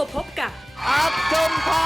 ตัวพบกับอับจมพา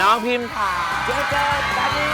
น้องพิมพ์ถาเจเจตานี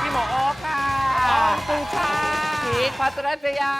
พี่หมอโอ๊คค่ะปูชาผีพัตรัสยา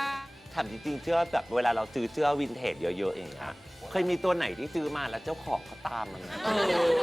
ถามจริงๆเชื่อแบบเวลาเราซื้อเสื้อวินเทจเยอะๆอย่างเงี้ยเคยมีตัวไหนที่ซื้อมาแล้วเจ้าของเขาตามมันไหมเออ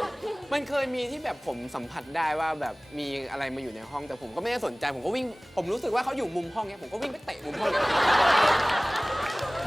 มันเคยมีที่แบบผมสัมผัสได้ว่าแบบมีอะไรมาอยู่ในห้องแต่ผมก็ไม่ได้สนใจผมก็วิ่งผมรู้สึกว่าเขาอยู่มุมห้องเนี้ยผมก็วิ่งไปเตะมุมห้องเนี้ย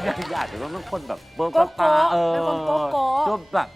อยากอยากถือว่ามันคนแบบเบิร์โกโก้เออเป็นคนโกโก้ก็แบบ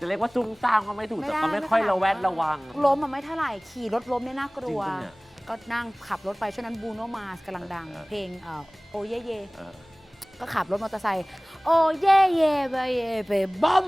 จะเรียกว่าซุ่มซ่ามก็ไม่ถูกแต่ก็ไม่ค่อยระแวดระวัง ล้มมันไม่เท่าไหร่ ขี่รถล้มเนี่ยน่ากลัว จริงปะเนี่ยก็นั่งขับรถไป ช่วงนั้นบูโนมาสกำลังดัง เออ เพลงเอ่อโอเย่เย่เออก็ขับรถมอเตอร์ไซค์โอเย่เย่ไปเย่ไปบอม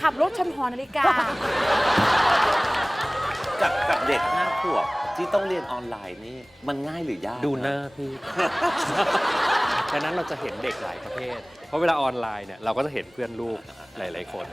ขับรถชนหอนาฬิกา จากจากเด็กห้า ขวบที่ต้องเรียนออนไลน์นี่มันง่ายหรือยากดูหน้าพี่ ดังนั้นเราจะเห็นเด็กหลายประเภท เพราะเวลาออนไลน์เนี่ยเราก็จะเห็นเพื่อนลูกหลาย ๆ คน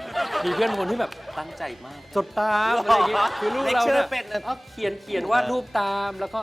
มีเพื่อนคนที่แบบตั้งใจมาก จดตามอะไรอย่างเงี้ยคือลูกเรา Lecture เนี่ยเป็นนะเอาเขียนเขียนวาดรูปตามแล้วก็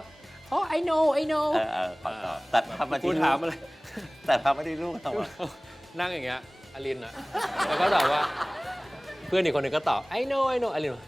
อ๋อ I know I know เออเออขอต่อแต่ทำมาคุที่ณถามอะไร แต่ทำมาที่ลูกเราอะนั่งอย่างเงี้ยอลินอะแล้วก็ตอบว่า เพื่อนอีกคนหนึ่งก็ตอบ I know I know อลินบอก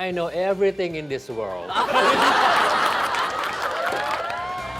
I know everything in this world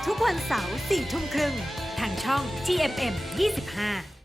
ทุกวันเสาร์สี่ทุ่มครึ่งทางช่อง GMM 25